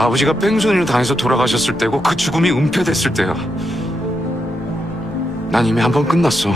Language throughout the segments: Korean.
아버지가 뺑소니를 당해서 돌아가셨을 때고 그 죽음이 은폐됐을 때야. 난 이미 한 번 끝났어.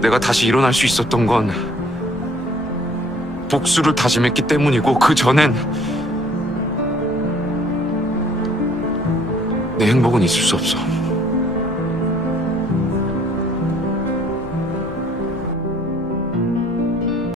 내가 다시 일어날 수 있었던 건 복수를 다짐했기 때문이고 그 전엔 내 행복은 있을 수 없어.